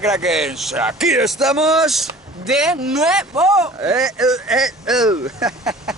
Hola, Krakens. Aquí estamos. De nuevo. Eh, eh, eh, eh.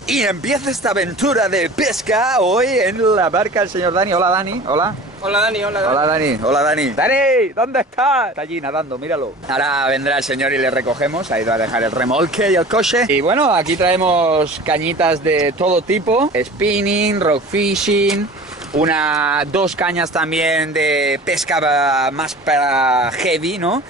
y empieza esta aventura de pesca hoy en la barca del señor Dani. Hola, Dani. Hola. Hola Dani, hola Dani. Hola, Dani. Hola, Dani. Dani, ¿dónde estás? Está allí nadando, míralo. Ahora vendrá el señor y le recogemos. Ha ido a dejar el remolque y el coche. Y bueno, aquí traemos cañitas de todo tipo: spinning, rock fishing. Una, dos cañas también de pesca más para heavy, ¿no?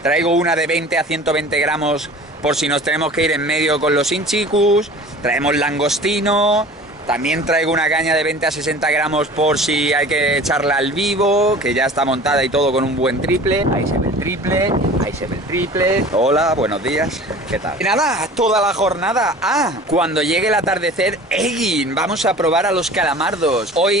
Traigo una de 20 a 120 gramos por si nos tenemos que ir en medio con los inchicus. Traemos langostino. También traigo una caña de 20 a 60 gramos por si hay que echarla al vivo, que ya está montada y todo con un buen triple. Ahí se ve el triple, ahí se ve el triple. Hola, buenos días, ¿qué tal? Y nada, toda la jornada. Ah, cuando llegue el atardecer, Egin, vamos a probar a los calamardos. Hoy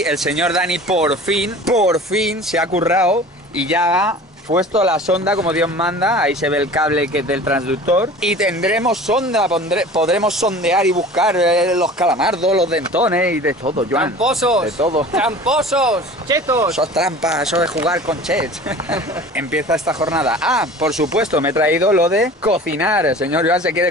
el señor Dani por fin, por fin se ha currado y ya puesto la sonda como Dios manda, ahí se ve el cable que es del transductor y tendremos sonda, pondré- podremos sondear y buscar eh, los calamardos, los dentones y de todo, Joan. Tramposos. De todo. Tramposos. Chetos. Eso es trampa, eso de jugar con chets. Empieza esta jornada. Ah, por supuesto, me he traído lo de cocinar. El señor Joan se quiere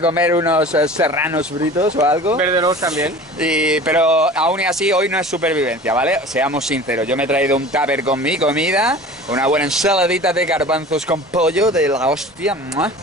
comer unos eh, serranos fritos o algo. Verderos también. Y- pero aún y así, hoy no es supervivencia, ¿vale? Seamos sinceros. Yo me he traído un tupper con mi comida, una buena ensaladita de garbanzos con pollo de la hostia.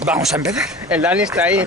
Vamos a empezar. El Dani está ahí.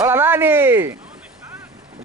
¡Hola, Dani!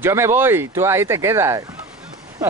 Yo me voy, tú ahí te quedas.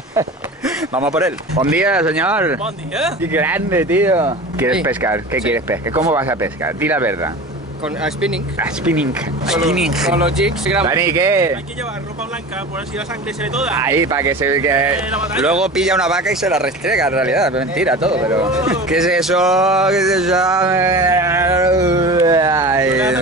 Vamos a por él. Buen día, señor. Bon dia. ¡Qué grande, tío! ¿Quieres Sí. pescar? ¿Qué quieres pescar? ¿Cómo vas a pescar? Di la verdad. Con a spinning. Spinning. Spinning. con los jigs gramos. Dani, ¿qué? Hay que llevar ropa blanca por así la sangre se ve toda. Ahí, para que se... Que... la batalla. Luego pilla una vaca y se la restrega, en realidad. Es mentira todo, pero... ¿Qué es eso? ¿Qué es eso? Ay,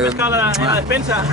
pescado la, en la despensa.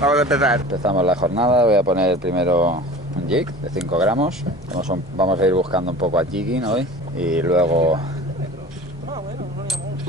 Vamos a empezar. Empezamos la jornada. Voy a poner primero un jig de 5 gramos. Vamos a, vamos a ir buscando un poco a jigging hoy. Y luego... Ah, bueno, no llamamos.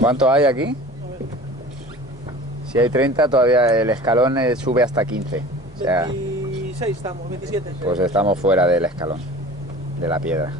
¿Cuánto hay aquí? Si hay 30, todavía el escalón eh, sube hasta 15. O sea, 26 estamos, 27. pues estamos fuera del escalón, de la piedra.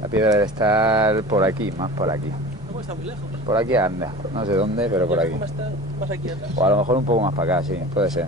La piedra debe estar por aquí, más por aquí. No está muy lejos. Por aquí anda, no sé dónde, pero por aquí. Más aquí atrás. O a lo mejor un poco más para acá, sí, puede ser.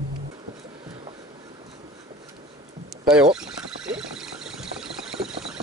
Ya llegó.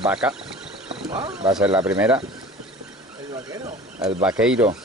Vaca. Va a ser la primera. El vaquero. El vaqueiro.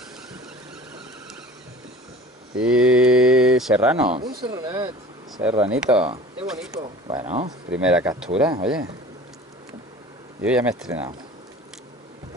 Y serrano. Un serranat. Serranito. Qué bonito. Bueno, primera captura, oye. Yo ya me he estrenado.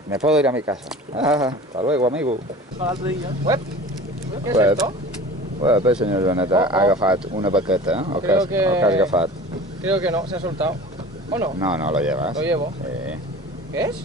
Me puedo ir a mi casa. Ah, hasta luego, amigo. Web. ¿Qué es Web. esto? Bueno, pues, senyor Joanet, ha Oh, oh. agafat una baqueta, eh? O que, Creo que- o que has agafat? Creo que no, se ha soltado. ¿O no? No, no, lo llevas. Lo llevo. Sí. ¿Qué es?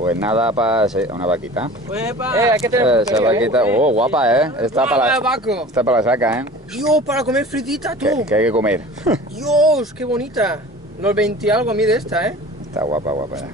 Pues nada para una vaquita. ¡Epa! Eh, hay que tener Eh, Esa vaquita, eh. oh, guapa, ¿eh? Está para Guapa, la, Baco. está para la saca, ¿eh? Dios, para comer fritita, tú. Que, que hay que comer. Dios, qué bonita. Los 20 y algo mide esta, ¿eh? Está guapa, guapa. ya.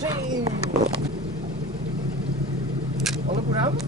Sí. ¿Dónde curamos?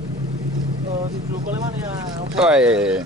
O si truco le van a... Ay,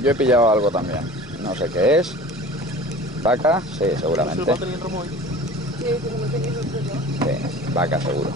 yo he pillado algo también. No sé qué es. ¿Vaca? Sí, seguramente. Sí, vaca seguro.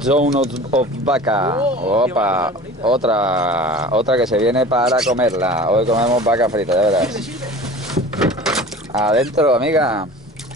Zone of, of vaca. Oh, Opa, otra, otra que se viene para comerla. Hoy comemos vaca frita, ya verás. Adentro, amiga.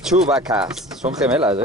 Chuvacas. Son gemelas, ¿eh?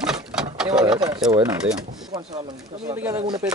Qué Joder, qué bueno, tío.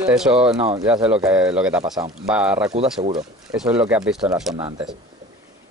Eso, no, ya sé lo que, lo que te ha pasado. Barracuda seguro. Eso es lo que has visto en la sonda antes.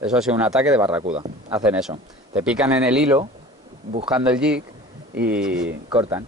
Eso ha sido un ataque de barracuda. Hacen eso. Te pican en el hilo, buscando el jig, y cortan.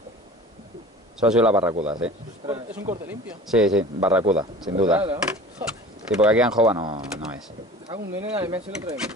Eso ha sido la barracuda, sí. Es un corte limpio. Sí, sí, barracuda, sin duda. Claro. Sí, porque aquí en Jova no, no es. Hago un nene de lo traemos.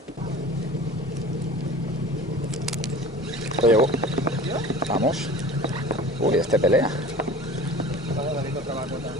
Esto llegó. Vamos. Uy, este pelea. Otra.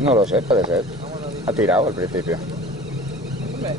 No lo sé, puede ser. Ha tirado al principio. Hombre,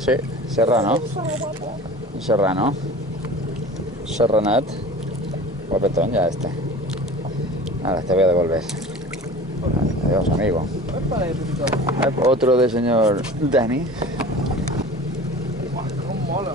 Sí, serrano. Serrano. Serranet. Guapetón ya este. Ahora te voy a devolver. Adiós, amigo. Otro de señor mola.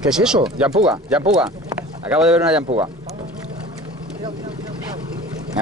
¿Qué, es eso? Yampuga, yampuga. Acabo de ver una yampuga.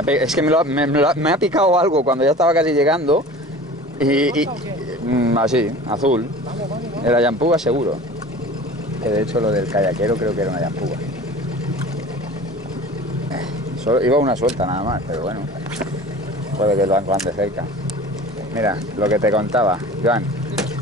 Es que me, me- ha- picado algo cuando ya estaba casi llegando. Y, así, azul. Era yampuga seguro. Que de hecho lo del kayakero creo que era una yampuga. Eh, Solo, iba una suelta nada más, pero bueno. Puede que el banco ande cerca. Mira, lo que te contaba, Joan.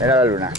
Mira la luna.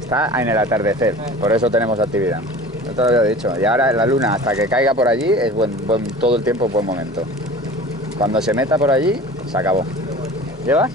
Está en el atardecer, por eso tenemos actividad. No te lo había dicho. Y ahora la luna, hasta que caiga por allí, es buen, buen- todo el tiempo buen momento. Cuando se meta por allí, se acabó. ¿Llevas?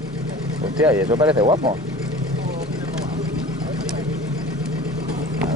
Hostia, y eso parece guapo.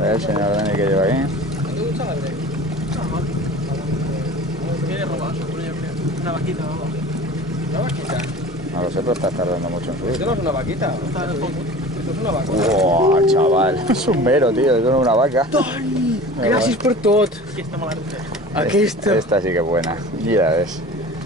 A ver, señor Dani, que lleva aquí. Una vaquita, vamos. Una vaquita. No lo sé, pero estás tardando mucho en Esto subir. no es una vaquita. El. Esto es una vaca. ¡Wow, chaval! Es un mero, tío. Eso no es una vaca. Gràcies per tot. Aquí está malarte. Aquesta. Esta sí que es buena. Ya ves.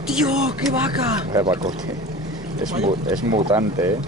Tio, que vaca! El. Es, mu- es mutante, ¿eh?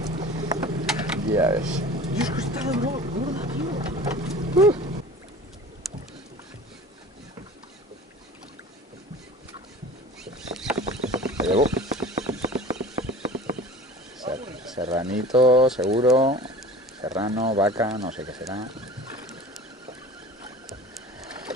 Ya ves. Dios, que està de gorda, tio. Se llevó. Ser- seguro. Serrano, vaca, no sé qué será.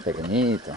Pequeñito.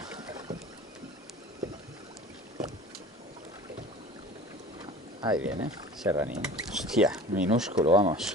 Ahí viene, serranín. Hostia, minúsculo, vamos.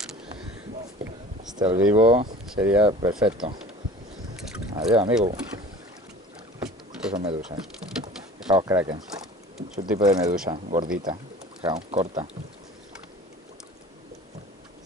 Este al vivo sería perfecto. Adiós, amigo. Estos son medusas. Fijaos, kraken. Es un tipo de medusa, gordita, fijaos, corta.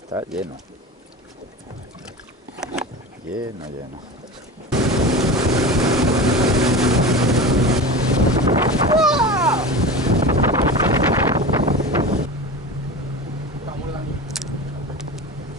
Está lleno. Lleno, lleno.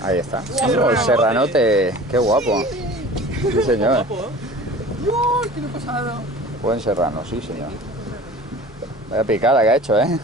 Ahí está. Oh, el serranote, qué guapo. Sí, señor. ¿eh? Buen serrano, sí, señor. Vaya picada que ha hecho, ¿eh?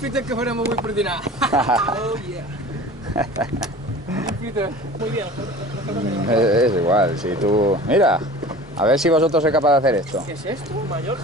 Fita que per dinar. Oh, yeah. Muy bien. Es, es igual, si tú... Mira, a ver si vosotros sois capaz de hacer esto. ¿Qué es esto? Mallorca.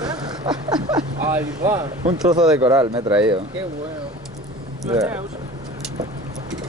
Ahí va. Un trozo de coral me he traído. Qué bueno. Sé,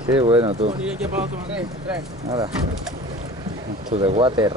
Qué bueno tú. Nada. To the water.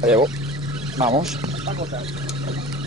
La llevo. Vamos.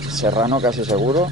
Serrano casi seguro.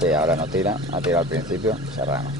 Sí, ahora no tira. Ha tirado al principio. Serrano.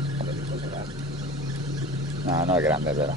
No, no es grande, pero.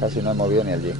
Casi no he movido ni el G.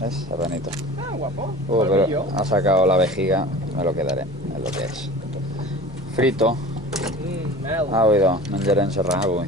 ¿Ves? Serranito. Ah, guapo. Uh, pero ha sacado la vejiga. Me lo quedaré. Es lo que es. Frito. Mm. Ha oído. Menjaré serrano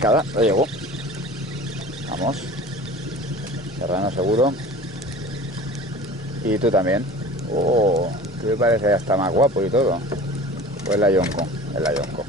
Picada, lo llegó. Vamos. Serrano seguro. Y tú también. Oh, tú me parece ya está más guapo y todo. Pues la yonco, es la yonco.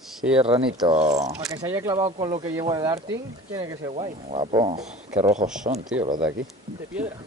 Sí, ranito. Para que se haya clavado con lo que llevo de darting, tiene que ser guay. Guapo. Qué rojos son, tío, los de aquí. De piedra.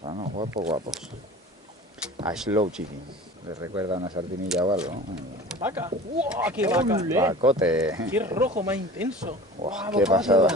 Ranos guapos, guapos. A slow chicken. ¿Les recuerda una sardinilla o algo? Vaca. ¡Wow! ¡Qué vaca! Pacote. ¡Qué rojo más intenso! Qué pasada.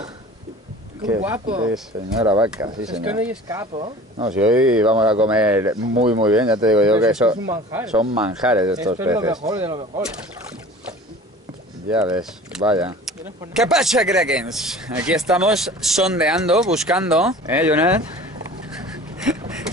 Qué guapo. qué señora vaca, sí Es que no señor. hay escapo. No, si hoy vamos a comer muy muy bien, ya te digo yo que eso es un manjar. son manjares de Esto estos es lo peces. mejor de lo mejor. Ya ves, vaya. ¿Tienes por ¿Qué pasa, Krakens? Aquí estamos sondeando, buscando. ¿Eh, Jonet?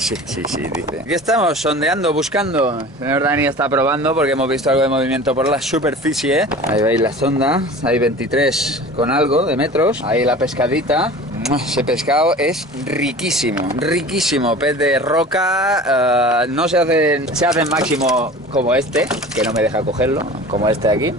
Sí, sí, sí, dice. Aquí estamos sondeando, buscando. El señor Dani está probando porque hemos visto algo de movimiento por la superficie. Ahí veis la sonda. Hay 23 con algo de metros. Ahí la pescadita. Ese pescado es riquísimo, riquísimo. Pez de roca. eh, no se hacen, se hacen máximo como este, que no me deja cogerlo, como este de aquí.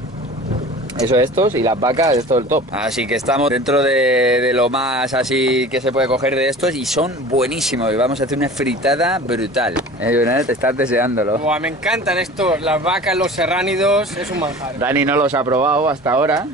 Eso estos y las vacas es todo el top. Así que estamos dentro de, de lo más así que se puede coger de estos y son buenísimos. Y vamos a hacer una fritada brutal. Eh, Jonet, estás deseándolo. Buah, me encantan estos, las vacas, los serránidos, es un manjar. Dani no los ha probado hasta ahora.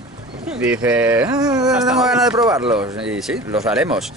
Dice, ah, tengo ganas de probarlos. Y sí, los haremos.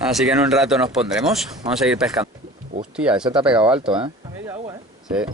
Así que en un rato nos pondremos. Vamos a seguir pescando. Hostia, ese te ha pegado alto, ¿eh? A media agua, ¿eh? Sí.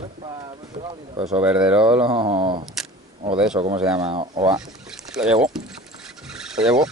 Pues o verderol o, o de eso, ¿cómo se llama? O a- Lo llevo. Lo llevo.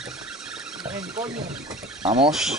Vamos.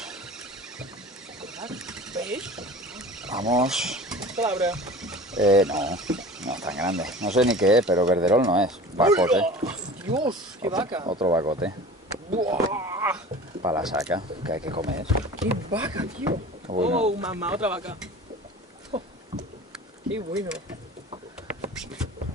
Vamos. Palabra. Eh, no, no es tan grande. No sé ni qué es, pero verderol no es. Bacote. Dios, qué vaca. Otro bacote. Para la saca, que hay que comer. qué vaca, tío. Oh, mamá, otra vaca. Oh, qué bueno.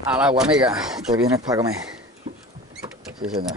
Al agua, amiga. Te vienes para comer. Sí, señor.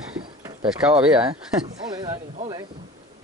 Pescado había, ¿eh? Ole, Dani, ole.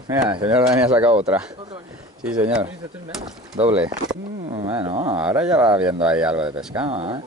Mira, el señor Dani ha sacado otra. Sí, señor. Doble. Mm, bueno, ahora ya va viendo ahí algo de pescado, ¿eh?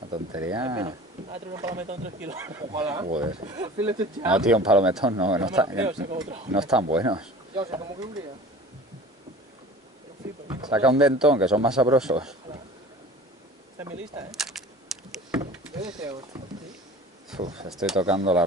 La tontería. Un palometón 3 kilos. Joder. No, tío, un palometón no, no, está- no están buenos. Saca un dentón, que son más sabrosos. Está en mi lista, ¿eh? Estoy tocando la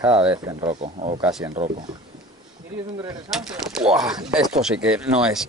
cada vez en roco, o casi en roco. Esto sí que no es.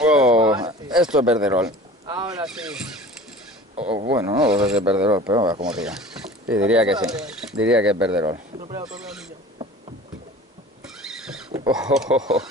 Oh, esto es verderol. Ahora sí. O, bueno, no lo sé si es verderol, pero va como tira. Sí, diría que sí. Diría que es verderol. Oh, oh, oh, oh.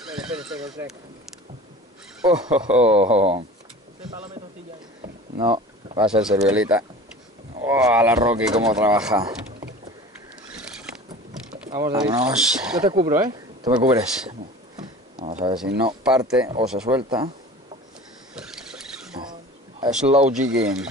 Oh, oh, oh, oh. No, va a ser serviolita. Oh, la Rocky, cómo trabaja. Vamos, David. Vámonos. Yo te cubro, ¿eh? Tú me cubres. Vamos a ver si no parte o se suelta. Slow jigging.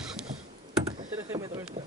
13 metros extra.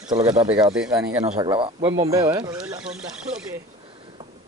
Esto es lo que te ha picado a ti, Dani, que no se ha clavado. Buen bombeo, ¿eh? No ves la sonda, lo que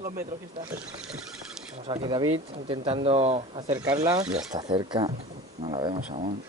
los metros que está. Vamos aquí, David, intentando acercarla. Ya está cerca. No la vemos aún.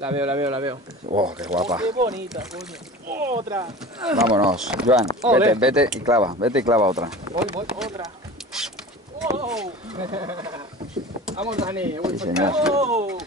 La veo, la veo, la veo. Oh, qué guapa. Oh, qué bonita, coño. Otra, Vámonos. Joan, Ole. vete, vete y clava. Vete y clava otra. Voy, voy. otra. Wow, Vamos, Dani. Uy, Sí, señor. wow.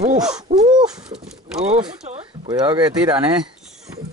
Uf, uf, uf. Mucho, ¿eh? Cuidado que tiran, ¿eh?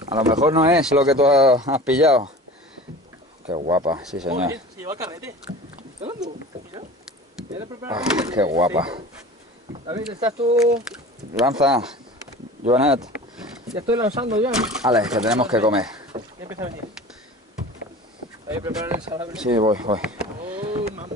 A lo mejor no es lo que tú has pillado. Qué guapa, sí señor. Joder, se lleva el carrete. Mira. ¿Ya te preparas? Ah, qué guapa. David, ¿estás tú? Lanza, Joanet. Ya estoy lanzando ya. Ale, que tenemos que comer. Ya empieza a venir. David, prepara el salame. Sí, voy, voy. Oh, mamá.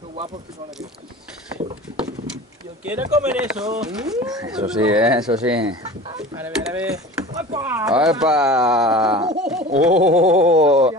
Qué guapo que son aquí. Yo quiero comer eso. Eso sí, ¿eh? Eso sí. Ahora ve, ahora ve. ¡Apa! ¡Epa! ¡Oh!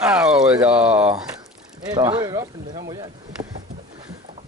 ¡Ah, bueno! Eh, Toma. empezamos ya.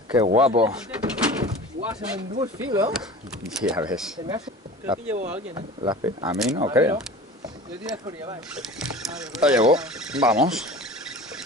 ¡Qué guapo! Guau, se me el filo. Ya ves. Creo que llevo a alguien, ¿eh? La A mí no A ver, creo. ¿no? Yo tiré por llevar. Lo llevo. Vamos.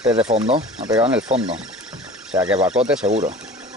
Pez de fondo. Ha pegado en el fondo. O sea que bacote seguro.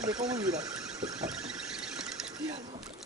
¿De cómo mira?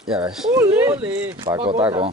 Ya ves. ¡Ole! Bacotaco.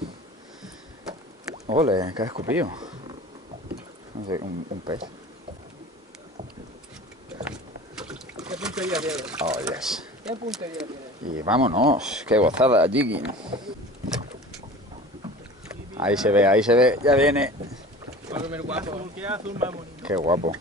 Ole, que ha escupido. No sé, un, un pez. ¿Qué puntería tiene? Oh, yes. ¿Qué puntería tiene? Y vámonos. Qué gozada, jigging. Ahí se ve, ahí se ve. Ya viene. Qué azul más bonito. Qué guapo.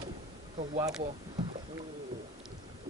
Qué guapo.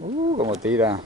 Uh, cómo tira.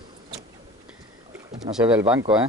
No se ve el banco, ¿eh?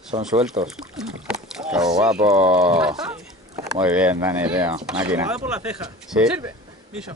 Son sueltos. Qué guapo. Muy bien, Dani, tío. Máquina. Por la ceja. Sí. ¡Sirve! Bicho.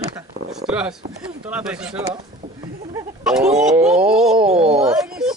Ya está. ¡Ostras! Toda la Pues ceja. ¡Oh!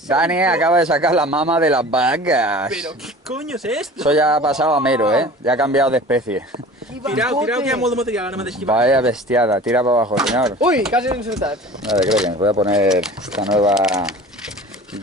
Dani acaba de sacar la mama de las vacas. Pero, ¿qué coño es esto? Eso ya ha pasado a mero, ¿eh? Ya ha cambiado de especie. Tirado, tirado que a modo material, ahora me de esquivar. Vaya bestiada. Tira para abajo, señor. Uy, casi en insultat. Vale, creo que voy a poner esta nueva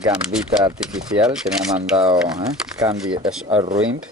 gambita artificial que me ha mandado ¿eh? Candy es a Ruimp.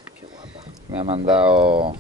Me ha mandado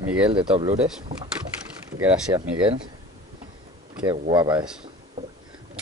Miguel de Top Lures. Gracias, Miguel. Qué guapa es.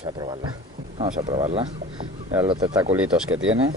Vamos a probarla. Vamos a probarla. Mirad los tentaculitos que tiene.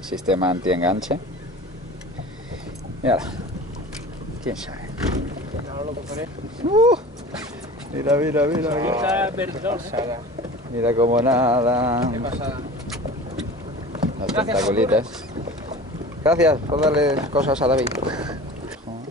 Sistema anti-enganche. Mira. ¿Quién sabe? Compré. Mira, mira, mira. Mira, como nada. Las Gracias, tentaculitas. Gracias por darle cosas a David.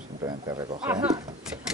Simplemente recoger.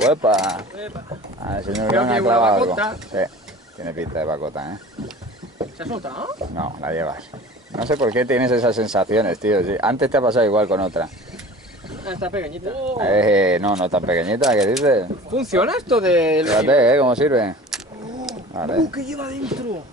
¡Uepa! Epa. Ah, el señor Creo que ha una clavado algo. bacota. Sí, tiene pinta de bacota, ¿eh? ¿Se ha soltado? No, la llevas. No sé por qué tienes esas sensaciones, tío. Antes te ha pasado igual con otra. Ah, está pequeñita. Eh, no, no tan pequeñita, ¿qué dices? ¿Funciona esto del... Fíjate, ¿eh? ¿Cómo sirve? Vale. ¡Uh, qué lleva dentro!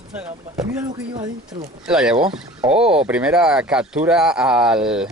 Mira lo que lleva dentro. La llevo. Oh, primera captura al,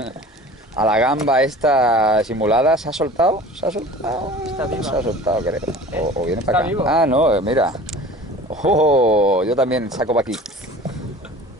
a la gamba esta simulada. ¿Se ha soltado? ¿Se ha soltado? Está viva. Se ha soltado, creo. O, o viene Está para acá. vivo. Ah, no, eh, mira. Oh, yo también saco para aquí.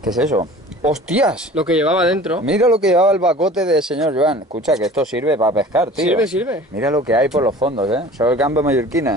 ¿Qué es eso? ¡Hostias! Lo que llevaba dentro. Mira lo que llevaba el bacote del señor Joan. Escucha, que esto sirve para pescar, tío. Sirve, sirve. Mira lo que hay por los fondos, ¿eh? Sobre el campo mallorquina.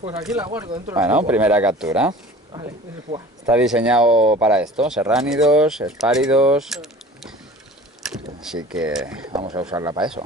Pues aquí la guardo dentro Bueno, primera captura. Vale. Está diseñado para esto, serránidos, espáridos. Así que vamos a usarla para eso.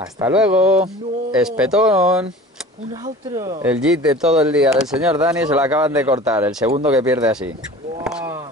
Hasta luego. No. Espetón. Un otro. El jeep de todo el día del señor Dani se lo acaban de cortar. El segundo que pierde así.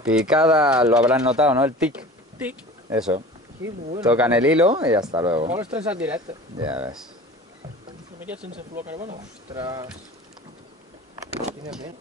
Picada, lo habrán notado, ¿no? El tic. Tic. Eso. Qué bueno. Tocan el hilo y hasta luego. Con los tres al directo. Ya ves. Me quedo. Ostras. Tiene bien.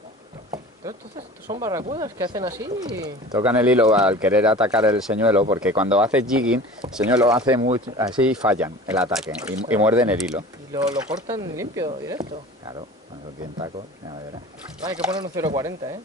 Entonces, son barracudas que hacen así y... Tocan el hilo al querer atacar el señuelo, porque cuando hace jigging, el señuelo hace muy, así y fallan el ataque y, y muerden el hilo. y lo, lo cortan limpio, directo. Claro, cuando tienen taco, ya verás. Ah, hay que poner un 0.40, ¿eh?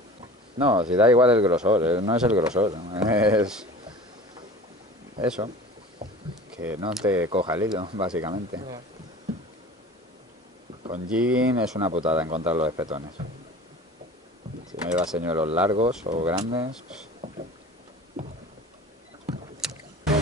No, si da igual el grosor, eh, no es el grosor, es eso, que no te coja el hilo, básicamente. Ya. Con jigging es una putada encontrar los espetones. Si no llevas señuelos largos o grandes.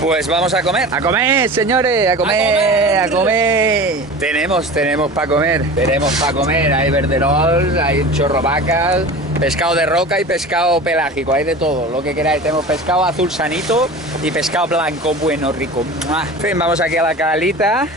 Pues vamos a comer. A comer, señores, a comer, a comer. Tenemos, tenemos para comer. Tenemos para comer. Hay verderol, hay chorrovacas, pescado de roca y pescado pelágico. Hay de todo, lo que queráis. Tenemos pescado azul sanito y pescado blanco, bueno, rico. ¡Mua! En fin, vamos aquí a la calita.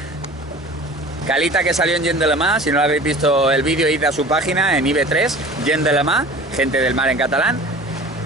Calita que salió en Yen de la Mar, si no habéis visto el vídeo, id a su página en IB3, Yen de la Mar, gente del mar en catalán.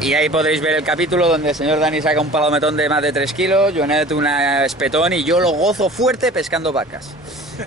Y ahí podréis ver el capítulo donde el señor Dani saca un palometón de más de 3 kilos, Jonet una espetón y yo lo gozo fuerte pescando vacas.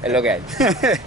Es lo que hay.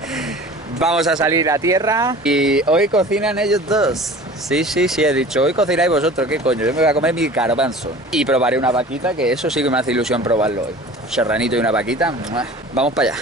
Vamos a salir a tierra y hoy cocinan ellos dos. Sí, sí, sí, he dicho, hoy cocináis vosotros, ¿qué coño? Yo me voy a comer mi garbanzo. Y probaré una vaquita, que eso sí que me hace ilusión probarlo hoy. Serranito y una vaquita. Vamos para allá.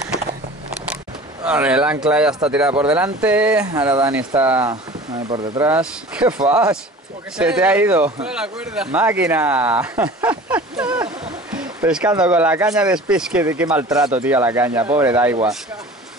Vale, el ancla ya está tirada por delante, ahora Dani está ahí por detrás. ¿Qué fas? Se te ha ido. Toda la cuerda. ¡Máquina! Pescando con la caña de speech, que qué maltrato, tío, la caña, pobre Daigua.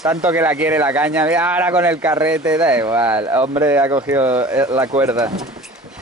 Tanto que la quiere la caña, mira, ahora con el carrete, da igual. Hombre, ha cogido eh, la cuerda.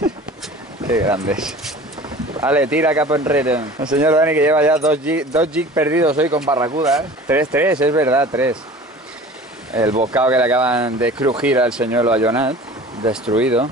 qué grandes. Vale, tira capo enrere. El señor Dani que lleva ya dos jig, dos jig perdidos hoy con Barracuda, ¿eh? Tres, tres, es verdad, tres. El bocado que le acaban de crujir al señuelo a Jonat, destruido.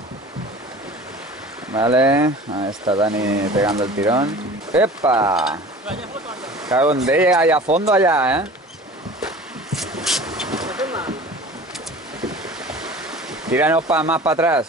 Vale, ahí está Dani pegando el tirón. ¡Epa! Cago en D, ahí a fondo allá, ¿eh? Tíranos más para atrás.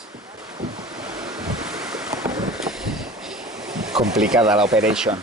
Complicada la operation.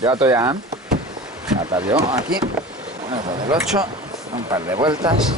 Yo ato ya, ¿eh? Atar yo aquí. Del 8, un par de vueltas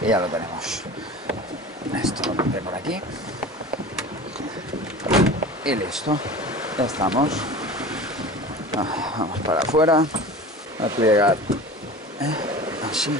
y ya lo tenemos. Esto lo pondré por aquí. Y listo. Ya estamos. Ah, Vamos para afuera. A plegar. ¿Eh? Así,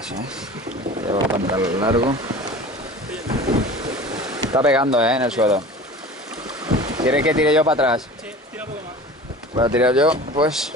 eso es. Llevo el pantalón largo. Está pegando, ¿eh? En el suelo. ¿Quieres que tire yo para atrás? Sí, tira un poco más. Voy a tirar yo, pues.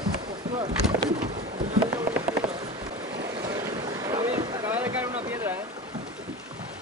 Acaba de caer una piedra, ¿eh?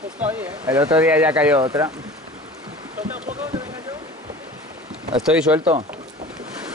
Justo ahí, ¿eh? El otro día ya cayó otra. ¿Estoy suelto?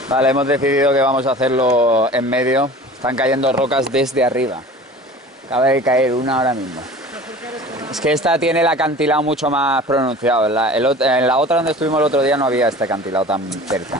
Vale, hemos decidido que vamos a hacerlo en medio. Están cayendo rocas desde arriba. Acaba de caer una ahora mismo. Es que esta tiene el acantilado mucho más pronunciado. En la otra donde estuvimos el otro día no había este acantilado tan cerca.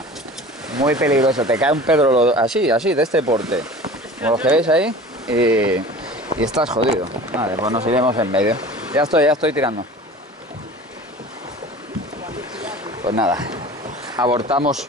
Muy peligroso. Te cae un pedro así, así, de este porte. Como los que veis ahí. Y, y estás jodido. Vale, pues nos iremos en medio. Ya estoy, ya estoy tirando. Pues nada, abortamos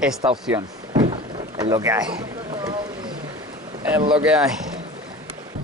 esta opción. Es lo que hay. Es lo que hay.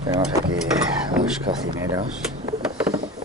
Tenemos aquí dos cocineros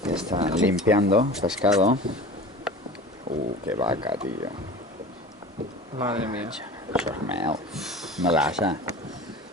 que están limpiando pescado. Uh, qué vaca, tío. Madre mía. Sormel. Melasa.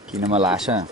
Quina melasa.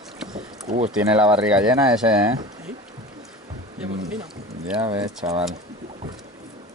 Uh, tiene la barriga llena ese, ¿eh? Ya ves, chaval.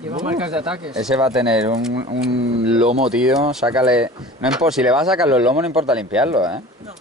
Lleva marcas de ataques. Ese va a tener un, un lomo, tío. Sácale. No impo- si le vas a sacar los lomos, no importa limpiarlo, ¿eh? No.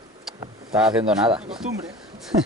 Estás haciendo nada. Costumbre.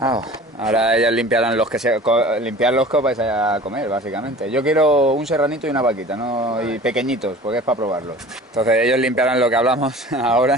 Ah, ahora ellos limpiarán los que se. co- limpiar los que vais a comer, básicamente. Yo quiero un serranito y una vaquita, ¿no? Y pequeñitos, porque es para probarlos. Entonces ellos limpiarán lo que hablamos ahora,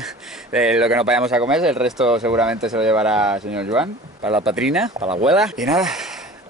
lo que nos vayamos a comer. El resto seguramente se lo llevará el señor Joan, para la patrina, para la abuela. Y nada,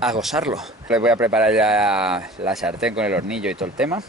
a gozarlo. Les voy a preparar ya la sartén con el hornillo y todo el tema.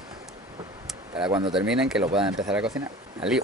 Para cuando terminen que lo puedan empezar a cocinar. Al lío.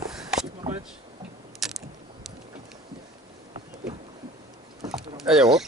Ya llegó.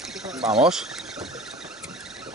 Vamos.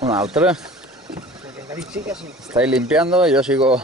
Una otra. Estáis limpiando y yo sigo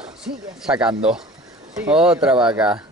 sacando. Otra vaca.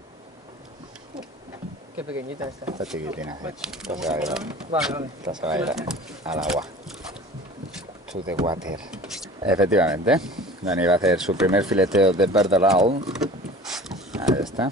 Qué pequeñita esta. Está chiquitina. sí. Esta se va a ir, Vale, vale. esta se va a ir al agua. To the water. Efectivamente. Dani va a hacer su primer fileteo de verderal. Ahí está.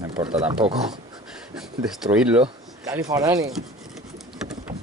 No importa tampoco destruirlo. Dale, Forani.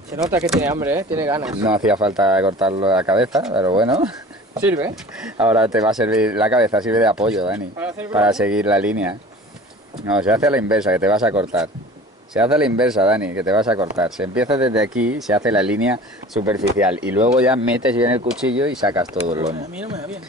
Se nota que tiene hambre, ¿eh? Tiene ganas. No hacía falta cortarlo la cabeza, pero bueno. Sirve. Ahora te va a servir, la cabeza sirve de apoyo, Dani, Para para seguir la línea. No, se hace a la inversa, que te vas a cortar. Se hace a la inversa, Dani, que te vas a cortar. Se empieza desde aquí, se hace la línea superficial y luego ya metes bien el cuchillo y sacas todo el A lomo. mí no me da bien.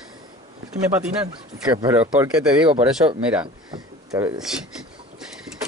Es que me patinan. Que- Pero es porque te digo, por eso, mira,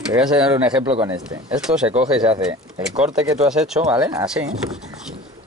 te, voy a enseñar un ejemplo con este. Esto se coge y se hace el corte que tú has hecho, ¿vale? Así.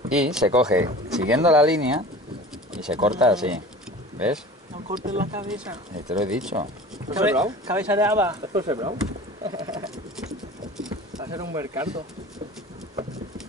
Y se coge siguiendo la línea y se corta así. ¿Ves? No cortes la cabeza. Eh, Te lo he dicho. Cabe- cabeza de haba. ¿Es por ser brown? Va a ser un mercado.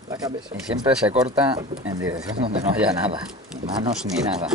La cabeza. Y siempre se corta en dirección donde no haya nada, ni manos ni nada.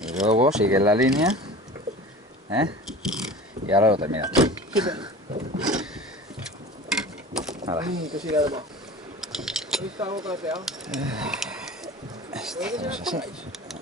Y luego sigue la línea, ¿eh? Y ahora lo terminas.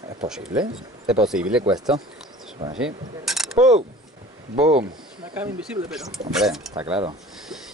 ¿Es posible? ¿Es posible esto? Esto se pone así. ¡Pum! ¡Boom! Una cara invisible, pero. Hombre, está claro.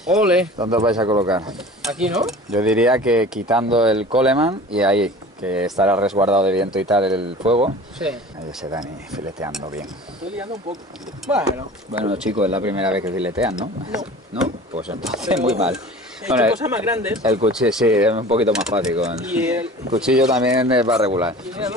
¡Ole! ¿Dónde os vais a colocar? Aquí, ¿no? Yo diría que quitando el Coleman y ahí, que estará resguardado de viento y tal el fuego. Sí. Ahí ese Dani fileteando bien. Estoy liando un poco. Bueno. Bueno, chicos, es la primera vez que filetean, ¿no? No. ¿No? Pues entonces Pero muy mal. He Bueno, hecho el, cosas más grandes. el cuchillo, sí, es un poquito más fácil. Con... Y el. El cuchillo también es- va regular. Y el.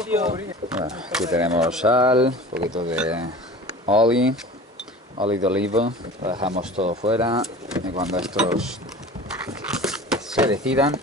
Bueno, aquí tenemos sal, un poquito de oli, oli de oliva. Lo dejamos todo fuera y cuando estos se decidan,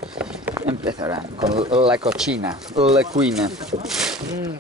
empezarán con la cochina, la cuina.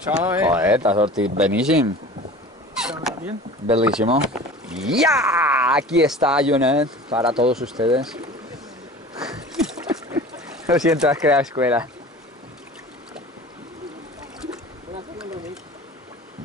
Joder, sortit beníssim. Está bien. Bellísimo. ¡Ya! Aquí está Jonet para todos ustedes. Lo siento, has creado escuela.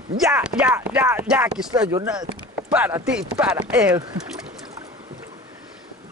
¡Ya, ya, ya, ya! Aquí está Jonet. Para ti, para él.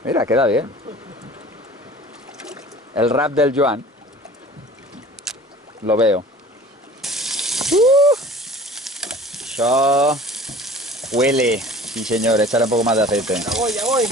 Mira, queda bien. El rap del Joan. Lo veo. Uh. Huele. Sí, señor, echarle un poco más de aceite. Ya voy, ya voy.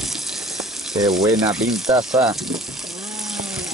Qué buena pintaza.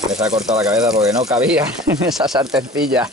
Les ha cortado la cabeza porque no cabía en esa sartencilla.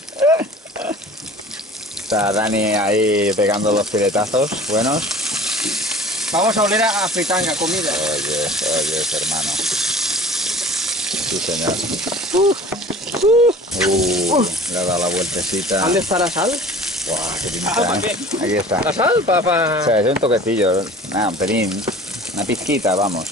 Está Dani ahí pegando los filetazos buenos. Vamos a oler a, fritanga, comida. Oyes, oyes, hermano. Sí, señor. Uh, le ha dado la vueltecita. ¿Dónde está la sal? Buah, qué pinta, Ah, ¿para ¿eh? Aquí está. ¿La sal? Para... O sea, es un toquecillo, nada, un pelín, una pizquita, vamos.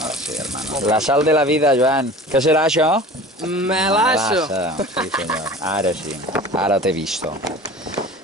Ah, sí, hermano. La sal de la vida, Joan. ¿Qué será? Melazo. Melassa. Sí, señor. Ahora sí. Ahora te he visto.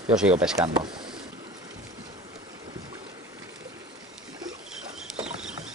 Yo sigo pescando.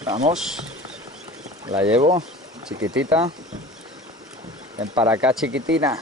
Vamos. La llevo, chiquitita. Ven para acá, chiquitina.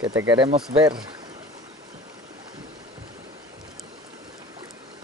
Que te queremos ver.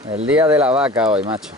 El día de la vaca hoy, macho.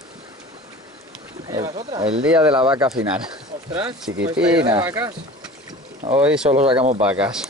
El, el día de la vaca final. Ostras. Chiquitina. pues vacas. Hoy solo sacamos vacas.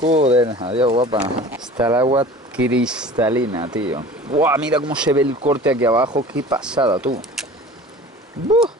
Joder, adiós guapa. Está el agua cristalina, tío. Buah, mira cómo se ve el corte aquí abajo. Qué pasada, tú. Buh.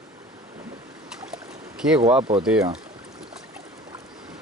Qué guapo, tío.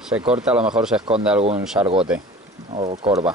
Se corta, a lo mejor se esconde algún sargote o corva.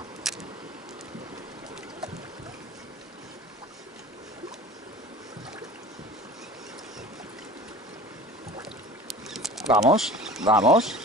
Vamos, vamos.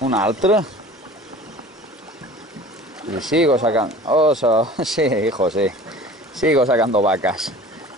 Un altro. Y sigo sacando. Oso, sí, hijo, sí. Sigo sacando vacas.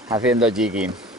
Haciendo jigging.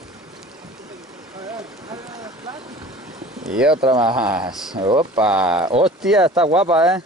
Y otra más. Opa. Hostia, está guapa, ¿eh?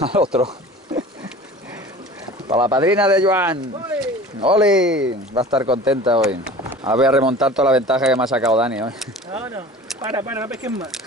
Al otro. Para la padrina de Joan. ¡Ole! Va a estar contenta hoy. Ahora voy a remontar toda la ventaja que me ha sacado Dani hoy. No, no. Para, para, no pesques más.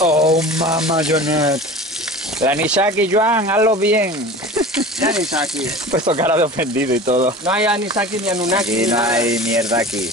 Oh, mamá Jonet. La Nisaki, Joan, hazlo bien. Ya Anisaki. He puesto cara de ofendido y todo. No hay Anisaki ni Anunnaki. Aquí ni no hay mierda aquí.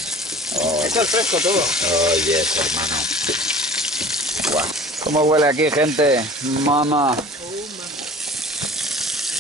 Oh, Es el fresco todo. oh, yes, hermano. Guau. ¿Cómo huele aquí, gente? Mamá.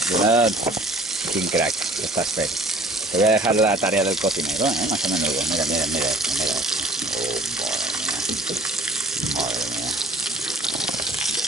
Jonet. King crack, estás fe. Te voy a dejar la tarea del cocinero, ¿eh? Más o menos. Mira, mira, mira esto, mira esto. Oh, madre mía. Madre mía.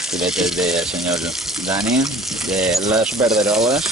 Filetes del señor Dani, de las verderolas.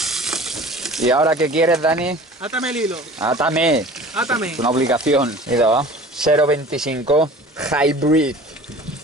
¿Y ahora qué quieres, Dani? Átame el hilo. Átame. Átame. Es una obligación. Mira, 0,25 Hybrid.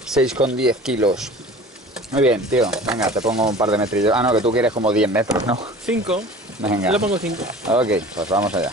6,10 kilos. Muy bien, tío. Venga, te pongo un par de metrillos. Ah, no, que tú quieres como 10 metros, ¿no? Cinco. Venga. Yo le pongo cinco. Ok, pues vamos allá.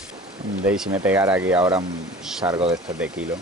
Veis si me pegara aquí ahora un sargo de estos de kilo.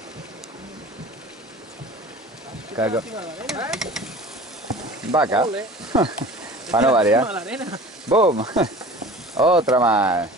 Vaca. Para no variar. De. ¡Boom! Otra más.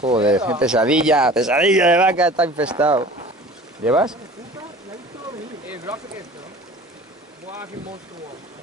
Joder, qué pesadilla. Pesadilla de vaca, está infestado. ¿Llevas?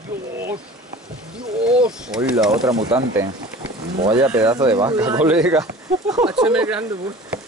Dios. Dios. Hola, otra mutante. Vaya pedazo de vaca, colega.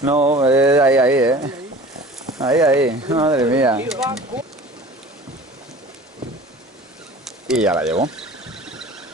No, eh, ahí, ahí, eh. Ahí, ahí. Madre mía. Y ya la llevo.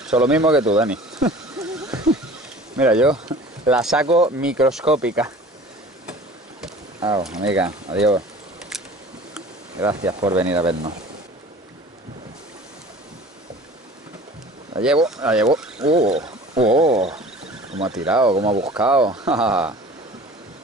Son lo mismo que tú, Dani. Mira, yo la saco microscópica. Ah, amiga, adiós. Gracias por venir a vernos. La llevo, la llevo. ¡Oh! ¡Oh! Cómo ha tirado, cómo ha buscado.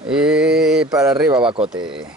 y para arriba, vacote.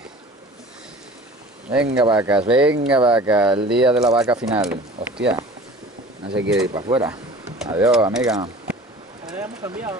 Venga, vacas, venga, vaca. El día de la vaca final. Hostia, no se quiere ir para afuera. Adiós, amiga. Ahora hemos cambiado.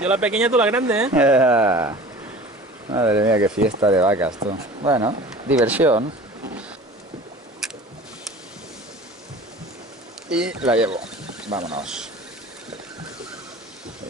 Yo la pequeña, tú la grande, ¿eh? Madre mía, qué fiesta de vacas, tú. Bueno, diversión. Y la llevo. Vámonos.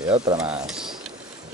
Y otra más.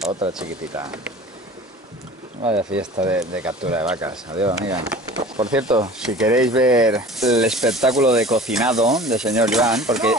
Otra chiquitita. Vaya fiesta de, de captura de vacas. Adiós, amiga. Por cierto, si queréis ver el espectáculo de cocinado de señor Joan, porque...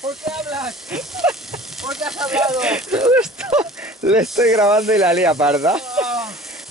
¿Por qué hablas? ¿Por qué has hablado? Le estoy grabando y la lía parda.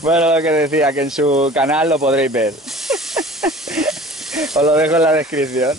Bueno, lo que decía, que en su canal lo podréis ver. Os lo dejo en la descripción.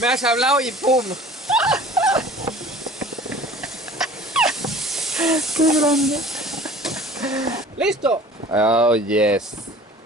Me has hablado y ¡pum! ¡Listo! Oh, yes.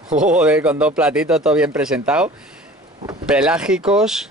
Joder, con dos platitos, todo bien presentado. Pelágicos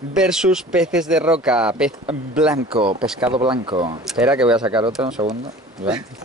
versus peces de roca. Pez blanco, pescado blanco. Espera que voy a sacar otro, un segundo.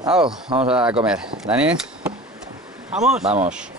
Oh, vamos a comer. Dani, Vamos. vamos.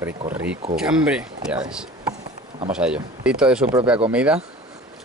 Rico, rico. ¡Qué hambre! Ya ves. Vamos a ello. Tito de su propia comida.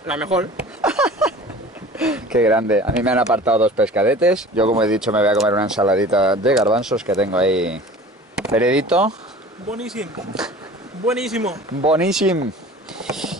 La mejor. Qué grande. A mí me han apartado dos pescadetes. Yo, como he dicho, me voy a comer una ensaladita de garbanzos que tengo ahí. Veredito. Buenísimo. Buenísimo. Bonísimo.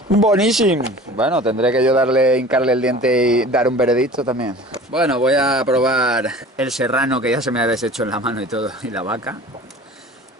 Bonísimo. Bueno, tendré que yo darle, hincarle el diente y dar un veredicto también. Bueno, voy a probar el serrano que ya se me ha deshecho en la mano y todo, y la vaca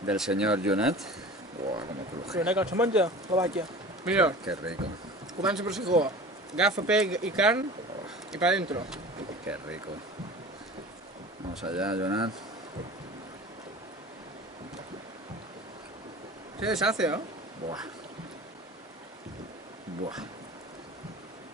del señor Junet. Buah, cómo cruje. Que se menja la vaca. Mira, Qué rico, comença per segó. Agafa peg i carn i pa dentro. qué rico. Vamos allá, Junet. Se deshace, ¿no? Buah. Buah.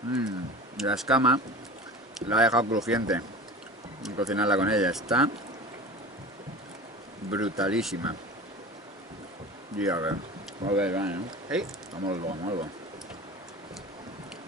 Mm, la escama la he dejado crujiente. Voy a cocinarla con ella. Está brutalísima. Y a ver. A ver, vale, ¿no? Sí. Vámonos, vámonos.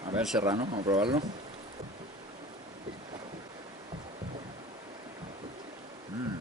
A ver, serrano, vamos a probarlo. Mm.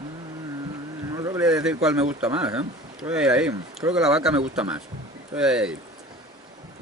Mm. No sabría decir cuál me gusta más, ¿eh? Estoy ahí, ahí. Creo que la vaca me gusta más. Estoy ahí, ahí.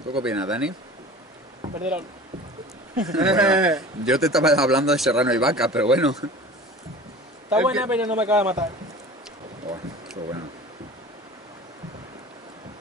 ¿Tú qué opinas, Dani? Perderà. Bueno, yo te estaba hablando de serrano y vaca, pero bueno. Està El buena, que- però no m'acaba de matar. Oh, qué bueno.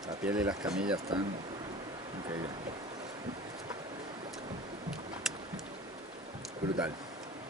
La piel y las camillas están increíbles. Brutal.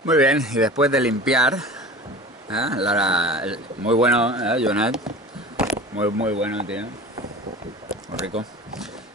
Muy bien, y después de limpiar, ¿eh? la- el- muy bueno, ¿eh, Jonat? Muy, muy bueno, tío. Muy rico.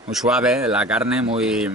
Muy suave, la carne muy...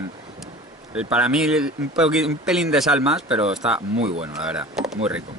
Para mí un, un pelín de sal más, pero está muy bueno, la verdad. Muy rico.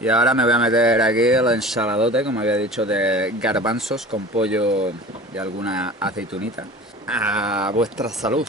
Y ahora me voy a meter aquí el ensaladote, como había dicho, de garbanzos con pollo y alguna aceitunita. A vuestra salud.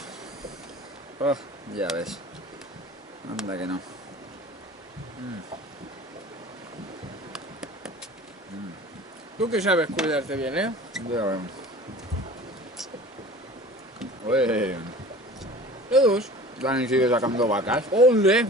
Oh, ya ves. Anda que no. Tú que sabes cuidarte bien, ¿eh? Ya ves. Uy, Todos. Dani sigue sacando vacas. ¡Ole!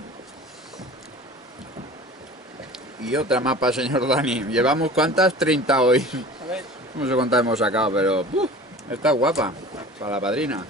Y otra el señor Dani. ¿Llevamos cuántas? 30 hoy. A ver, No sé cuántas hemos sacado, pero ¡uf! está guapa para la padrina.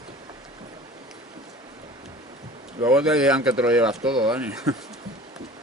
Luego te dirán que te lo llevas todo, Dani.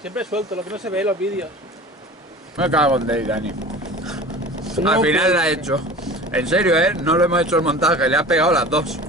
siempre suelto, lo que no se ve en los vídeos. Me cago en Dani. No Al final puede la he hecho. En serio, ¿eh? No lo hemos hecho el montaje, le ha pegado las dos.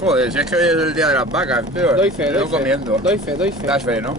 Joder, si es que hoy es el día de las vacas, tío. Doy fe, doy fe. comiendo. Doy fe, doy fe. Das fe, ¿no?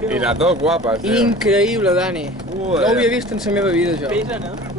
Y las dos guapas, tío. Increïble, Dani. Joder. No ho havia vist en la meva vida, jo. Pesa, no?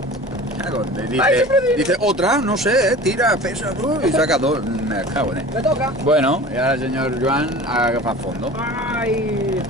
Dice, dice, otra, no sé, ¿eh? tira, pesa, uh, y saca dos. Me cago en él. Me toca. Bueno, y ahora el señor Joan a fondo. Ai...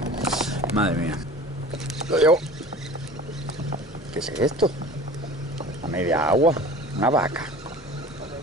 Madre mía. Lo llevo. ¿Qué es esto? A media agua. Una vaca.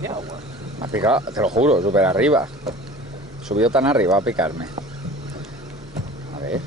De agua. Me ha picado, te lo juro, súper arriba. Subió tan arriba a picarme. A ver.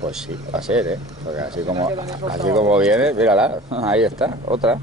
Pues sí, va a ser, ¿eh? Porque así como, así como viene, mírala, ahí está, otra.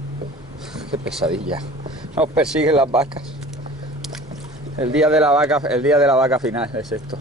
Qué pesadilla. Nos persiguen las vacas. El día de la vaca, el día de la vaca final es esto.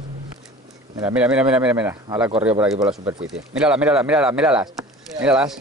Mira, mira, mira, mira, mira, mira. Ahora corrió por aquí por la superficie. Míralas, míralas, míralas, míralas. Míralas.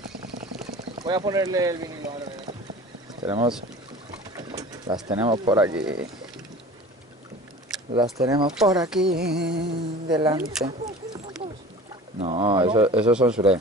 Voy a ponerle el vinilo ahora. Tenemos. Las tenemos por aquí. Las tenemos por aquí delante. No, eso, esos son suré. Es.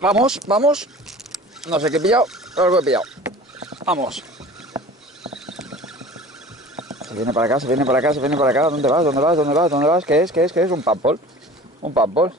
Vamos, vamos. No sé qué he pillado, pero algo he pillado. Vamos. Se viene para acá, se viene para acá, se viene para acá. ¿Dónde vas? ¿Dónde vas? ¿Dónde vas? ¿Dónde vas? ¿Qué es? ¿Qué es? ¿Qué es? Un pampol. Un pampol.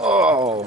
Oh.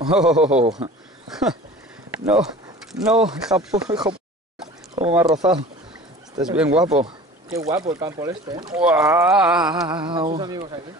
Oh. No, no, hija, pu- hijo. pu- Cómo me ha rozado. Este es bien guapo. Qué guapo el campo este, ¿eh? ¡Wow! Tus amigos aquí.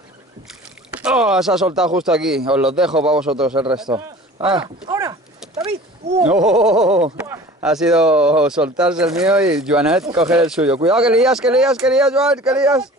Oh, se ha soltado justo aquí. Os los dejo para vosotros el resto. Ah, ¡Ahora! ¡David! ¡Uh! no. Ha sido soltarse el mío y Joanet coger el suyo. Cuidado que lías, que lías, que lías, Joan, que lías.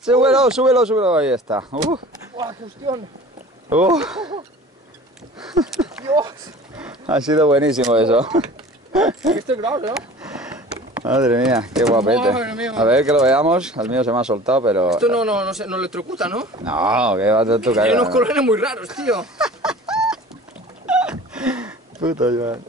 Súbelo, súbelo, súbelo. Ahí está. Uh, ¡Guau, cuestión! uh. ¡Dios! Ha sido buenísimo eso. Este es grosso, ¿no? Madre mía, qué guapete. Mía. A ver que lo veamos. El mío se me ha soltado, pero. Esto no, no, no, se, no electrocuta, ¿no? No, que va a tu Hay unos colores muy raros, tío. Puto Joan.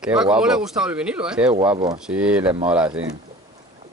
Qué Ah, ¿Cómo le ha guapo. gustado el vinilo, eh? Qué guapo. Sí, les mola, sí.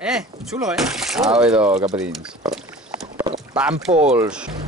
Eh, chulo, eh. Ha oído Caprins.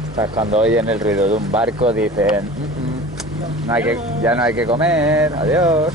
Estás cuando oyen el ruido de un barco dicen, "Mm, mm, no hay que, ya no hay que comer, adiós.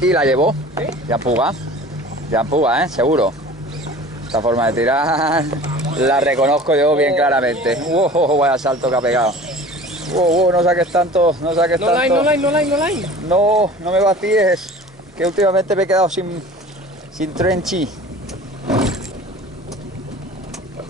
Y la llevó, ¿Sí? ya puga, ya puga, ¿eh? Seguro. Esta forma de tirar la reconozco yo bien claramente. ¡Wow! Vaya salto que ha pegado. ¡Wow! wow, no saques tanto, no saques No tanto. line, no line, no line, no line. No, no me vacíes, que últimamente me he quedado sin, sin trenchy.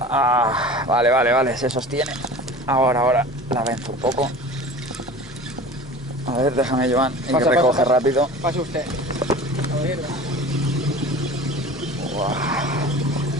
Ah, vale, vale, vale, se sostiene. Ahora, ahora, la venzo un poco. A ver, déjame, Joan, y que Pasa, recoge pasa. rápido. Pase usted. A ver.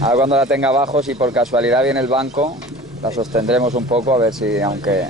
Ahora cuando la tenga abajo, si por casualidad viene el banco, la sostendremos un poco a ver si, aunque,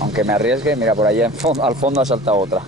aunque me arriesgue, mira, por en fon- al fondo ha saltado otra.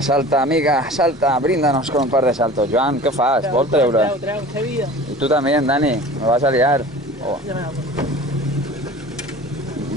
Salta, amiga, salta, bríndanos con un par de saltos. Joan, ¿qué fas? Volte, bro. Treu, treu, seguida. Y tú también, Dani, me vas a liar. Oh,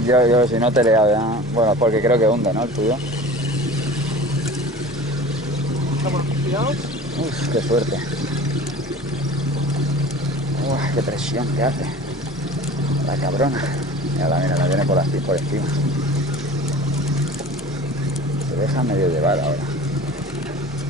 yo, yo, si no te he liado ya. Bueno, porque creo que hunde, ¿no? El tuyo. Uf, qué suerte. Uf, qué presión que hace. La cabrona. Mira, mira, la viene por aquí, por encima. Se deja medio llevar ahora.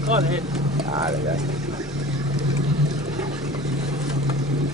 Joder. Vale, ya.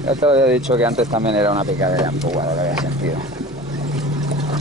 Ya te lo había dicho que antes también era una picada de ampuga, lo que había sentido.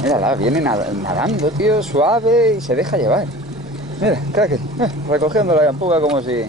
Mírala, viene nad- nadando, tío, suave y se deja llevar. Mira, crack, eh, recogiendo la ampuga como si...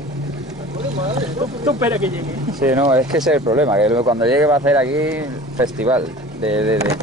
Tú, espera que llegue. Sí, no, es que ese es el problema, que cuando llegue va a hacer aquí festival de, de- de-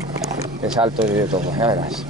de saltos y de todo, ya verás.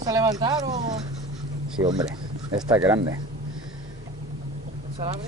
Vas a levantar o Sí, hombre, esta es grande. salame?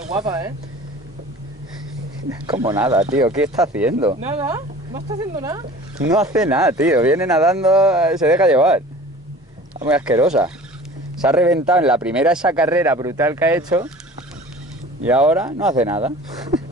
Es guapa, ¿eh? Como nada, tío, ¿qué está haciendo? Nada, no está haciendo nada. No hace nada, tío, viene nadando, se deja llevar. Está muy asquerosa. Se ha reventado en la primera esa carrera brutal que ha hecho y ahora no hace nada.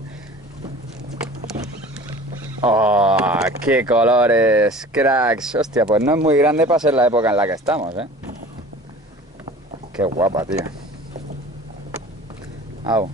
¡Oh, qué colores! ¡Cracks! Hostia, pues no es muy grande para ser la época en la que estamos, ¿eh? Qué guapa, tío. Au.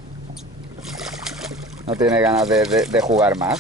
No tiene ganas de, de- de jugar más.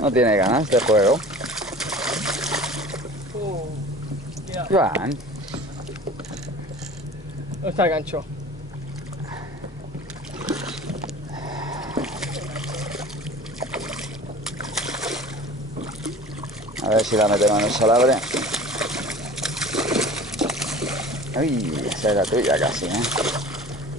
No tiene ganas de juego. Uh, cuidado. Joan, ¿Dónde está el gancho? A ver si la metemos en el salabre. Uy, esa era tuya casi, ¿eh?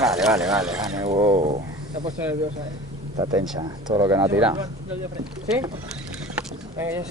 Vale, vale, vale, vale. Wow. Se ha puesto nerviosa, ¿eh? Está tensa, todo lo que no ha tirado. ¿Sí? Venga.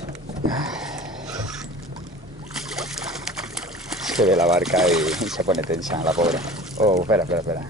Se ve la barca y se pone tensa la pobre. Oh, espera, espera, espera. Ay,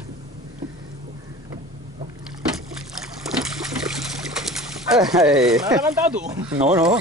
¿Me has levantado tú? No, no.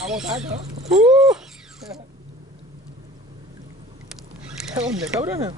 Vamos a ¿no? Uh. ¿Dónde, cabrón?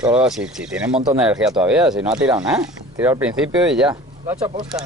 Todo, si, si tiene un montón de energía todavía, si no ha tirado nada. Ha tirado al principio y ya. Lo ha hecho aposta.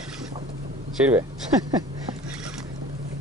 Sirve.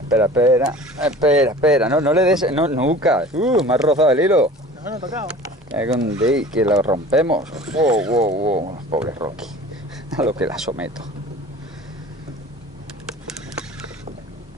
espera, espera, espera, espera. No, no le des. No, nunca. Uh, me has rozado el hilo. No, no ha tocado. Que que lo rompemos. Wow, wow, wow. Pobre Rocky. A lo que la someto.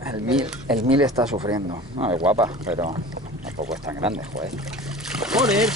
El mil, el mil está sufriendo. No, es guapa, pero tampoco es tan grande, joder. Joder.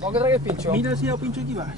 ¿Cómo que traes pincho? Mira si hay pincho aquí vas.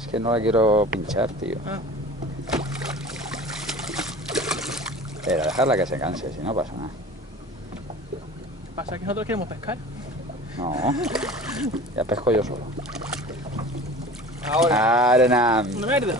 Es que no la quiero pinchar, tío. Ah. Espera, dejarla que se canse, si no pasa nada. Pasa que nosotros queremos pescar. No. Ya pesco yo solo. Ahora. Arenam. Una mierda.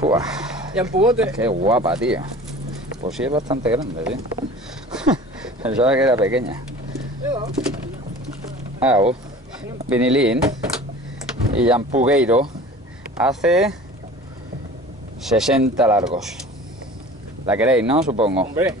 Fua, Y empugote. qué guapa, tío. Pues sí es bastante grande, sí. Pensaba que era pequeña. Ah, oh. Vinilín y Yampugueiro hace 60 largos. ¿La queréis, no? Supongo. Hombre.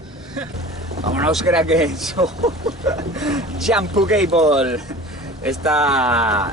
Vámonos, crackers. Shampoo Cable. Esta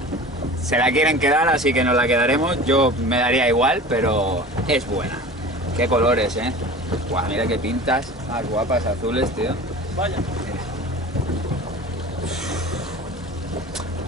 se la quieren quedar, así que nos la quedaremos. Yo me daría igual, pero es buena. Qué colores, ¿eh? Guau, mira qué pintas más guapas azules, tío. Vaya.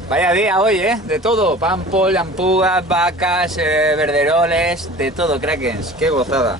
Vaya día hoy, ¿eh? De todo. Pampol, ampugas, vacas, eh, verderoles, de todo, Krakens. Qué gozada.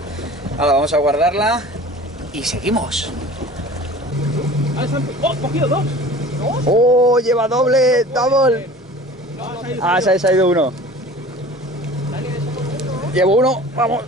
Ahora vamos a guardarla y seguimos. Ah, ¡Oh, cogido dos! ¡Oh, lleva doble! ¡Double! Ah, se ha- ido uno. Llevo uno, vamos.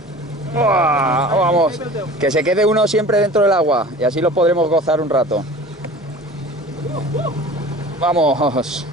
Vamos. Que se quede uno siempre dentro del agua y así lo podremos gozar un rato. Vamos.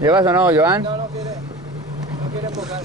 ¿Llevas o no, Joan? No, no quiere. No quiere enfocar.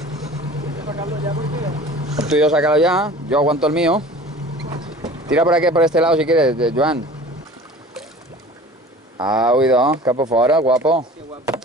Sacarlo ya porque... Tuyo sácalo ya, yo aguanto el mío. Tira por aquí, por este lado si quieres, eh, Joan. Ah, oído, capo fuera, guapo. Qué guapo.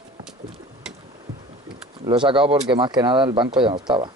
Lo he sacado porque más que nada el banco ya no estaba.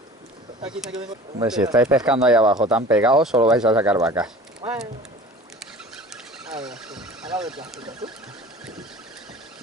Hombre, si estáis pescando ahí abajo tan pegados, solo vais a sacar vacas.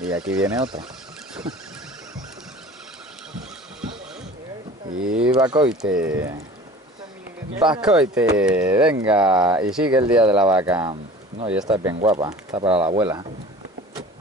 Y aquí viene otro. y Bacoite. Bacoite, venga. Y sigue el día de la vaca. No, y esta es bien guapa. Está para la abuela.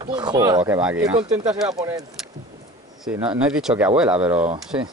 Joder, qué Qué máquina. contenta se va a poner. Sí, no, no he dicho que abuela, pero sí.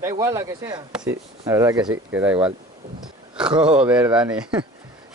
Da igual la que sea. Sí, la verdad que sí, que da igual. Joder, Dani.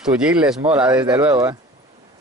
Tu jig les mola, desde luego, ¿eh?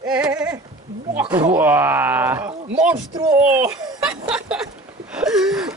¡Eh! ¡Buah! ¡Monstruo!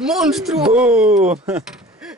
¡Monstruo! ¡Bum!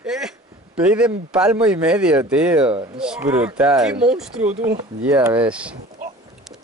¡Eh! Piden palmo y medio, tío. Es ¡Qué brutal. monstruo, tú! Ya ves.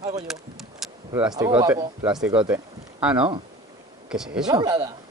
Hago yo. Plasticote, plasticote. Ah, no. ¿Qué es ¿Es eso? una? ¿Qué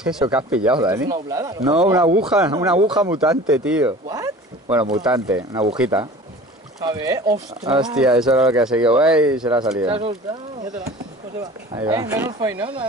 es eso que has pillado, ¿Es Dani? una oblada? No, una aguja, una aguja mutante, tío. ¿What? Bueno, mutante, una agujita. A ver, ¡ostras! Hostia, eso era lo que ha seguido. ¡Ey! Se la ha Se ha salido. soltado. Ya te va. No se va. Ahí Eh, va. menos fue, ¿no? No.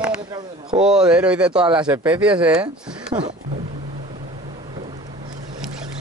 Joder, hoy de todas las especies, ¿eh?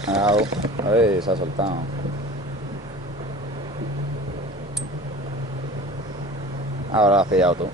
Au. Se ha soltado. Ahora lo has pillado tú.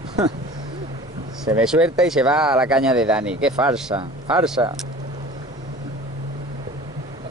Se me suelta y se va a la caña de Dani. ¡Qué farsa! ¡Farsa!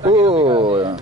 Uh,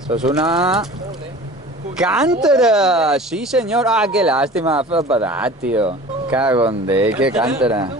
eso es una cántara. Sí, señor. Ah, qué lástima. Para tío. Cago en de, qué cántara.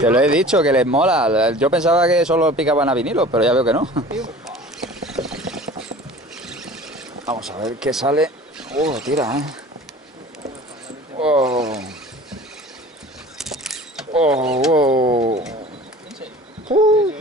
Te lo he dicho, que les mola. Yo pensaba que solo picaban a vinilo, pero ya veo que no. Vamos a ver qué sale. Oh, tira, ¿eh? Oh. Oh, oh. Uh.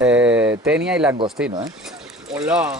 Eh, tenia y langostino, ¿eh? ¡Hola!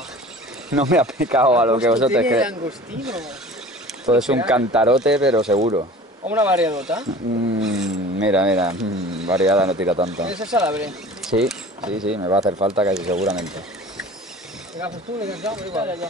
No me ha picado a lo que vosotros creéis. langostino. Todo es un cantarote, pero seguro. Como una variadota. Mm, mira, mira, mm, variada no tira tanto. ¿Tienes el salabre? Sí, sí, sí, me va a hacer falta casi seguramente. Venga, pues tú, le has igual. Ya, ya.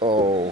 Oh,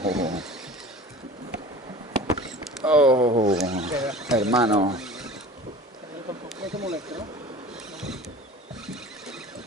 oh, hermano, ¿no?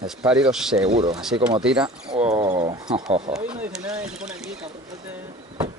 espárido seguro, así como tira. Oh, aquí, cabrón.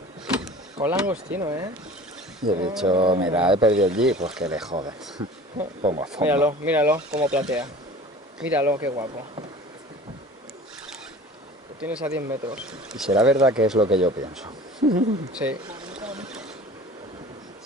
Con langostino, ¿eh? Y he dicho, mira, he perdido el G, pues que le jodas. Pongo a fondo. Míralo, míralo, cómo platea. Míralo, qué guapo. Lo tienes a 10 metros. Y será verdad que es lo que yo pienso. Sí.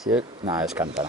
Si es- No, es cántara.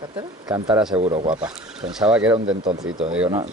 ¿Cartera? Cántara seguro, guapa. Pensaba que era un dentoncito. Digo, no,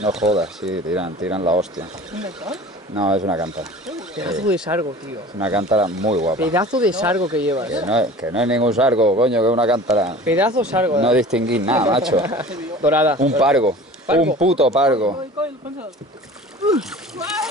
no jodas, sí, tiran, tiran la hostia. ¿Un? No, es una cántara. Pedazo de sargo, tío. Es una cántara muy guapa. Pedazo de sargo que llevas. Que no, es- que no es ningún sargo, coño, que es una cántara. Pedazo sargo. No ¿eh? distinguís nada, macho. Dorada. Un pargo. Pargo. Un puto pargo.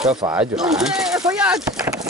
¿Qué fallo, ¡Eh, fallad!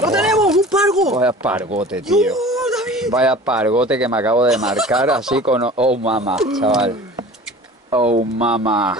¡Lo tenemos! ¡Un pargo! Vaya pargote, tío. Vaya pargote que me acabo de marcar así con... Oh, mama, chaval. Oh, mama.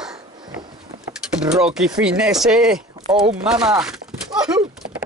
Rocky Finese. Oh, mama.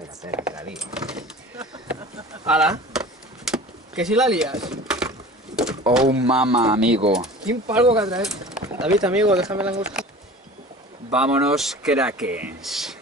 Espera, que la lío. ¡Hala! Que si la lías. Oh, mama, amigo. ¿Quién pargo que atrae? David, amigo, déjame la angustia. Vámonos, crackers.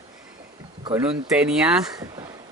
Con un tenia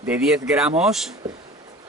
de 10 gramos.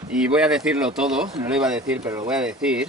Y voy a decirlo todo, no lo iba a decir, pero lo voy a decir.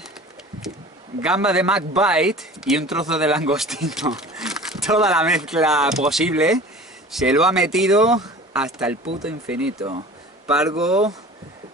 gamba de McBite y un trozo de langostino. Toda la mezcla posible se lo ha metido hasta el puto infinito. Pargo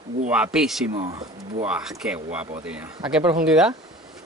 guapísimo. Buah, qué guapo, tío. ¿A qué profundidad?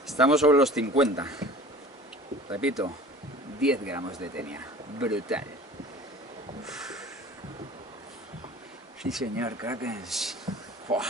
Estamos sobre los 50. Repito, 10 gramos de tenia. Brutal. Sí, señor, Krakens. Buah.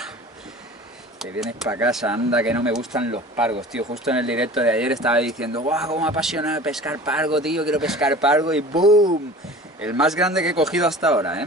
Te vienes para casa, anda, que no me gustan los pargos, tío. Justo en el directo de ayer estaba diciendo, ¡guau, cómo me apasiona pescar pargo, tío! Quiero pescar pargo y ¡boom! El más grande que he cogido hasta ahora, ¿eh?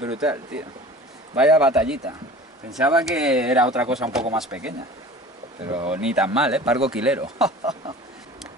Brutal, tío. Vaya batallita. Pensaba que era otra cosa un poco más pequeña. Pero ni tan mal, ¿eh? Pargo quilero.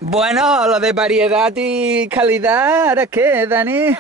bueno, lo de variedad y calidad, ¿ahora qué, Dani?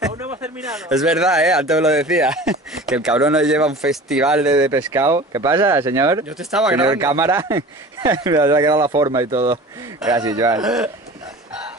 Aún no hemos terminado. Es verdad, ¿eh? Antes me lo decía. Que el cabrón nos lleva a un festival de, de pescado. ¿Qué pasa, señor? Yo te estaba Señor grabando. cámara. me ha quedado la forma y todo. Gracias, Joan.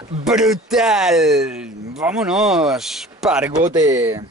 ¡Brutal! ¡Vámonos! ¡Pargote!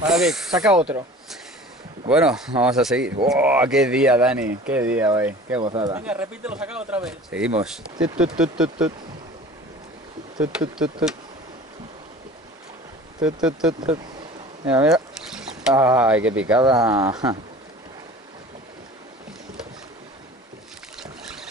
Vale, Vic, saca otro. Bueno, vamos a seguir. ¡Oh, qué día, Dani! ¡Qué día hoy! ¡Qué gozada! Venga, repítelo, saca otra vez. Seguimos. Mira, mira. ¡Ay, qué picada!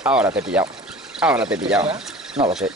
Ahora te he pillado. Ahora te he pillado. No lo sé.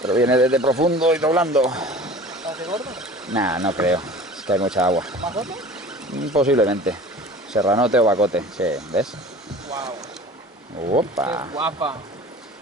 Pero viene desde profundo y doblando. ¿Hace gordo? Nah, no creo. Es que hay mucha agua. ¿Más otro? Posiblemente. Serranote o bacote. Sí, ¿ves? Wow, Opa. qué guapa.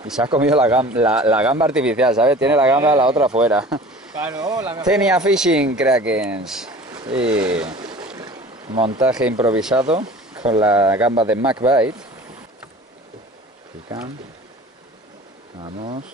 Y se ha comido la, la, la gamba artificial, ¿sabes? Tiene la gamba la otra afuera. Claro, la mejor. Tenia Fishing Krakens. Sí. Montaje improvisado con la gamba de MacBite. Pican. Vamos.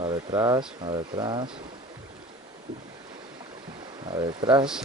Va detrás, va detrás. Va detrás.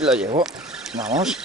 Lo llevo. Vamos.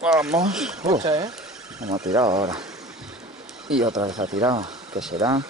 Vamos. Mucha, ¿eh? ¿Cómo ha tirado ahora? Y otra vez ha tirado. ¿Qué será?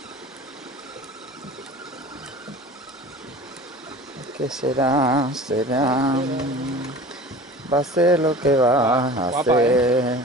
¿Qué será? Será. Va a ser lo que va a Guapa, ¿eh? hacer.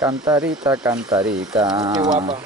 Cantarita, cantarita. Qué guapa.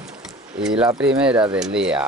Y la primera del día.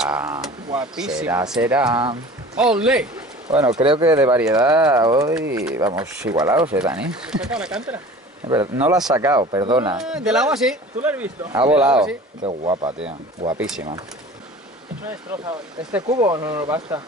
Guapísima. Será, será. ¡Olé! Bueno, creo que de variedad hoy vamos igualados, ¿eh, Dani? ¿Saca la cántara? No la has sacado, perdona. Ah, Del agua sí. ¿Tú lo has visto? Ha volado. agua, sí. Qué guapa, tío. Guapísima. Es una destroza hoy. ¿Este cubo no nos basta?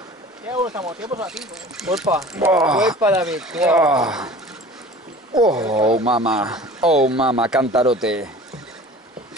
¿Qué hago? Estamos tiempos así. Huepa. Buah. Huepa, David. Oh, oh mamá. Oh, mamá, cantarote.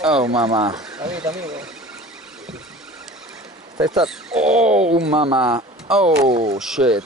Oh, mamá. David, amigo. Te está- Oh, mamá. Oh, shit.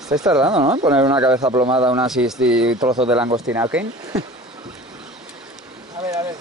Estáis tardando, ¿no? En poner una cabeza plomada, un assist y trozos de langostina, ¿ok? A ver, a ver.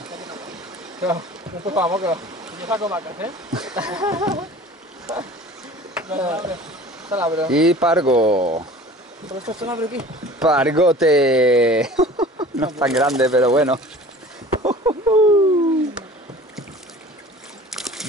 No vamos, que va. Yo saco vacas, ¿eh? Salabro. Y pargo. ¿Pero esto es salabro aquí? Pargote. No es tan grande, pero bueno.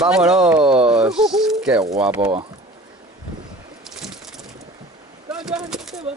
¡Vámonos! ¡Qué guapo!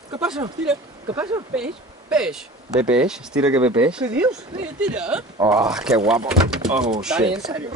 ¿Qué pasa? Tira. ¿Qué pasa? Peix. Peix. ¿Ve peix? ¿Estira que ve peix? ¿Qué dios? Tira. ¡Oh, qué guapo! ¡Oh, Dani, en shit! serio.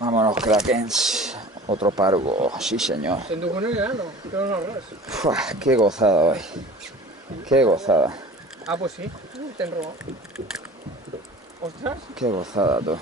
Vámonos, Krakens. Otro pargo. Sí, señor. Grano. ¿Qué no hablas? Fua, ¡Qué gozada hoy! ¡Qué gozada! Ah, pues sí. Te enrobó. Ostras. ¡Qué gozada, tú!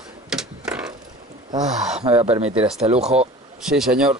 Ah, me voy a permitir este lujo. Sí, señor.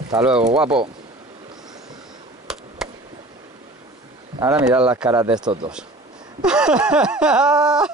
Hasta luego, guapo. Ahora mirad las caras de estos dos.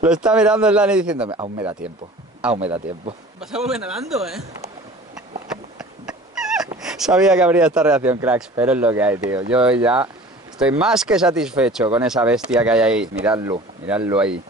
Lo está mirando el Dani diciéndome, aún me da tiempo, aún me da tiempo. Vas a volver nadando, ¿eh? Sabía que habría esta reacción, cracks, pero es lo que hay, tío. Yo ya estoy más que satisfecho con esa bestia que hay ahí. Miradlo, miradlo ahí.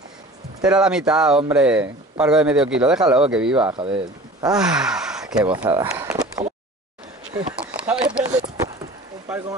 Este era la mitad, hombre. Pargo de medio kilo, déjalo que viva, joder. Ah, qué gozada.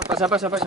Pasa, pasa, pasa.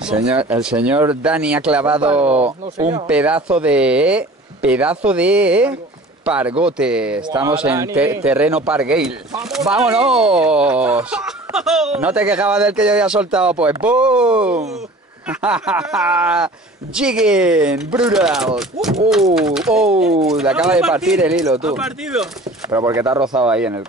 Señor, el señor Dani ha clavado un pedazo de... Pedazo de... Pargote. Estamos en te- terreno Pargale. ¡Vámonos! ¿No te quejabas del que yo había soltado? Pues ¡boom! Jigging, brutal. Uh, uh, le acaba de partir el hilo, tú. Partido. Pero porque te has rozado ahí en el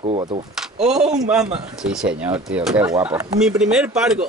cubo, tú. Oh, mamá. Sí, señor, tío, qué guapo. Mi primer pargo.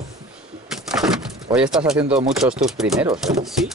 Hoy estás haciendo muchos tus primeros, ¿eh? Sí.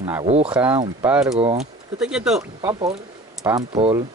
Una aguja, un pargo, Estate quieto. Pampo. pampol.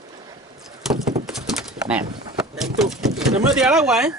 Man, Ven tú. No me lo tiras al agua, ¿eh?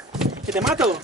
Que te mato.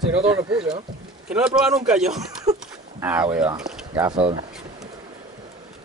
Si no, todo lo puyo. Que no lo he probado nunca yo. ah, weón. Gaffel,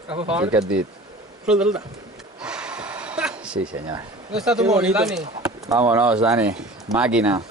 Por look favor. at it. Suelta, suelta. Sí, señor. ¿Dónde está tu Qué móvil. Dani? Vámonos, Dani. Máquina.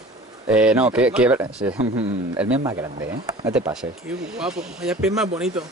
Eh, no, que, sí, El mío es más grande, ¿eh? No te pases. Qué guapo. Vaya pez más bonito.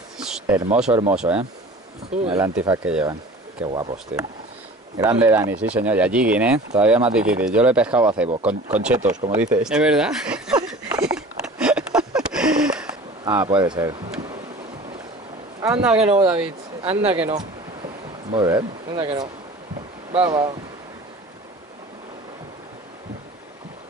Hermoso, hermoso, ¿eh? Joder. El antifaz que llevan. Qué guapos, tío. Grande Dani, sí señor. Y a Jigging, ¿eh? Todavía más difícil. Yo lo he pescado a cebo, con, con chetos, como dice este. ¿Es verdad? Ah, puede ser. Anda que no, David. Anda que no. Muy bien. Anda que no. Va, va.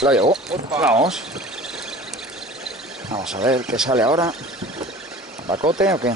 Lo llevo. Vamos. Vamos a ver qué sale ahora. ¿Bacote o qué?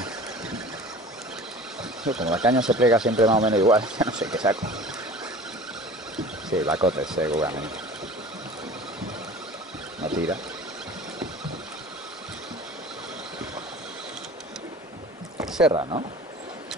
Como la caña se plega siempre más o menos igual, ya no sé qué saco. Sí, bacote, seguramente. No tira. Serra, ¿no?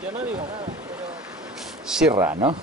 Yo no digo nada. ¿no?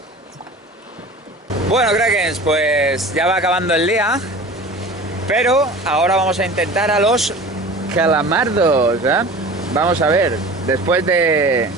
Bueno, Krakens, pues ya va acabando el día. Pero ahora vamos a intentar a los calamardos, ¿eh? Vamos a ver, después de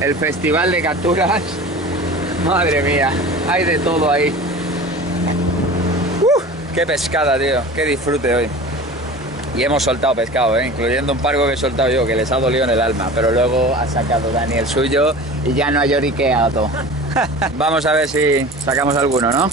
el festival de capturas, madre mía, hay de todo ahí. ¡Qué pescada, tío! ¡Qué disfrute hoy! Y hemos soltado pescado, ¿eh? incluyendo un pargo que he soltado yo, que les ha dolido en el alma. Pero luego ha sacado Dani el suyo y ya no ha lloriqueado. Vamos a ver si sacamos alguno, ¿no?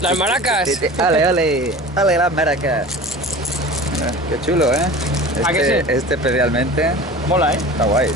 Las maracas. ¡Ale, ale! ¡Ale, las maracas! Qué chulo, ¿eh? ¿A que Este, sí? este especialmente Mola, ¿eh? está guay.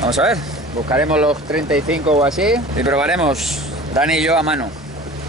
Vamos a ver. Buscaremos los 35 o así y probaremos Dani y yo a mano.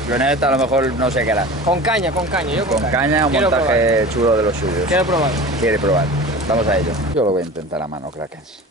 Leoneta a lo mejor no sé qué hará. Con caña, con caña. Yo con, Con caña, un Quiero montaje chulo de los suyos. probar. Quiero probar. Quiere probar. Vamos a ello. Yo lo voy a intentar a mano, Krakens.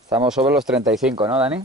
Estamos sobre los 35, ¿no, Dani?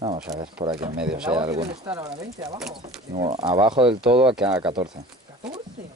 Vamos a ver por aquí en medio si hay alguno. estar ahora? ¿20 abajo? No, abajo del todo a 14. ¿14?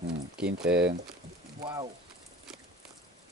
Mm, 15, Wow.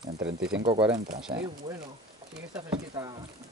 en 35 40, sí. Qué bueno. Sí que está fresquita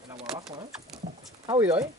el agua abajo, ¿eh? ¿Ha oído, eh?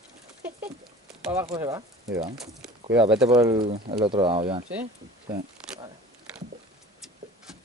Para abajo se va. Cuidado, Cuidado, vete por el, el otro lado, Joan. ¿Sí? Sí.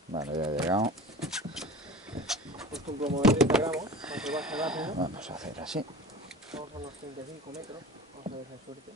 Vale, ya he llegado. Puesto un plomo de 30 gramos. Aunque baje rápido. Vamos a hacer así. Vamos a unos 35 metros. Vamos a ver si suerte.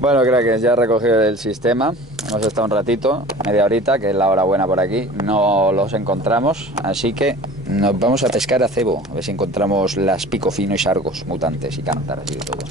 Bueno, Krakens, ya he recogido el sistema. Hemos estado un ratito, media horita, que es la hora buena por aquí. No los encontramos, así que nos vamos a pescar a cebo. A ver si encontramos las pico fino y sargos mutantes y cántaras y de todo.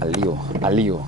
Al lío, al lío.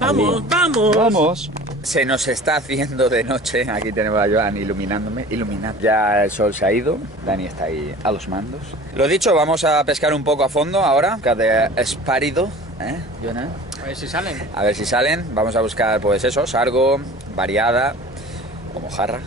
Al lío. Vamos, vamos. Vamos. Se nos está haciendo de noche. Aquí tenemos a Joan iluminándome. Iluminad. Ya el sol se ha ido. Dani está ahí a los mandos. Lo dicho, vamos a pescar un poco a fondo ahora. De espárido. ¿Eh, Joan? A ver si salen. A ver si salen. Vamos a buscar, pues eso, sargo, variada o mojarra.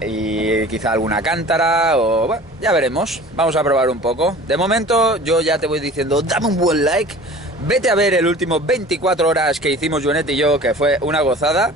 Y quizá alguna cántara o... Bueno, ya veremos. Vamos a probar un poco. De momento yo ya te voy diciendo, dame un buen like. Vete a ver el último 24 horas que hicimos Juanet y yo, que fue una gozada.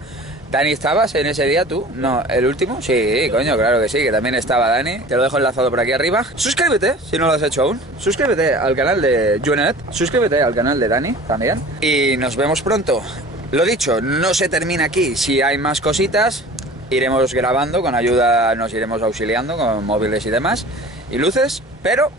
Dani, ¿estabas en ese día tú? No, ¿el último? Sí, coño, claro que sí, que también estaba Dani. Te lo dejo enlazado por aquí arriba. Suscríbete si no lo has hecho aún. Suscríbete al canal de Juanet. Suscríbete al canal de Dani también. Y nos vemos pronto. Lo dicho, no se termina aquí. Si hay más cositas, iremos grabando, con ayuda nos iremos auxiliando con móviles y demás. Y luces, pero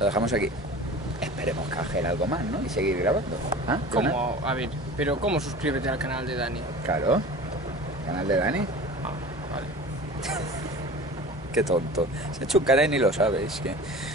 lo dejamos aquí. Esperemos canjear algo más, ¿no? Y seguir grabando. ¿Ah? ¿Cómo? A ver, pero ¿cómo suscríbete al canal de Dani? Claro. Canal de Dani. Ah, vale. Qué tonto. Se ha hecho un canal y ni lo sabéis. Que...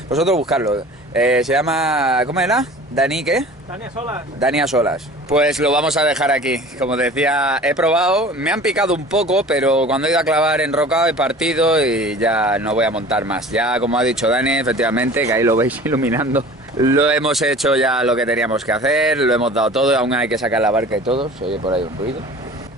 Vosotros buscarlo. Eh, se llama... ¿Cómo era? Dani, ¿qué? Tania Solas. Dani a solas. Pues lo vamos a dejar aquí. Como decía, he probado, me han picado un poco, pero cuando he ido a clavar enrocado he partido y ya no voy a montar más. Ya, como ha dicho Dani, efectivamente, que ahí lo veis iluminando. Lo hemos hecho ya lo que teníamos que hacer, lo hemos dado todo, aún hay que sacar la barca y todo, se oye por ahí un ruido.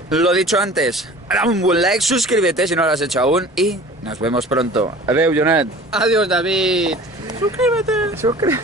Lo dicho antes, dale un buen like, suscríbete si no lo has hecho aún y nos vemos pronto. Adiós, Jonet. Adiós, David. Suscríbete. Suscríbete.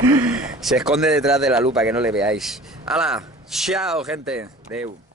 Se esconde detrás de la lupa, que no le veáis. ¡Hala! ¡Chao, gente! Deu.